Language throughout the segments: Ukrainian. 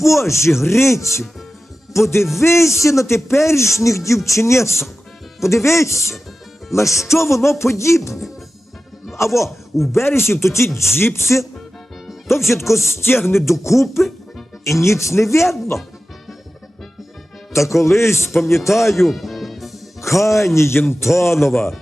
Боже, Грицю, подивися на теперішніх дівчинесок. Подивися, на що воно подібне. А во, у бережів то ті джіпси, то все тако стягне докупи і ніц не видно. Та колись, пам'ятаю, Кані Єнтонова,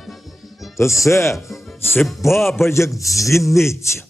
та це, це баба як дзвіниця.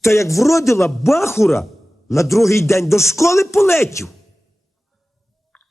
Та як вродила бахура, на другий день до школи полетів.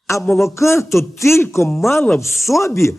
А молока то тільки мала в собі,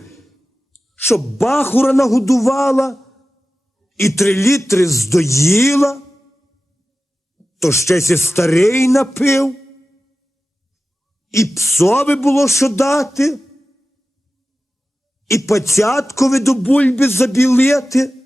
щоб бахура нагодувала і три літри здоїла, то ще сі старий напив, і псові було що дати, і пацяткові до бульби забілити.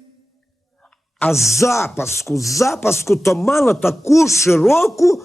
А запаску, запаску то мала таку широку,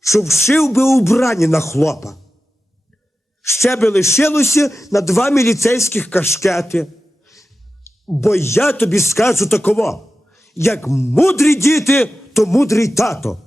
що вшив би убрані на хлопа. Ще би лишилося на два міліцейських кашкети. Бо я тобі скажу такого, як мудрі діти, то мудрий тато.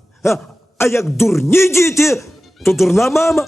А, як дурні діти, то дурна мама.